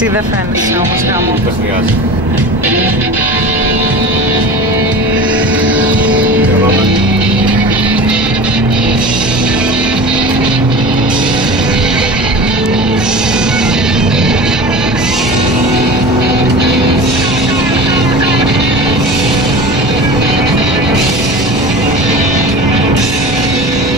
Εσύ δεν φαίνεσαι όμως γάμος. Δεν χρειάζεται.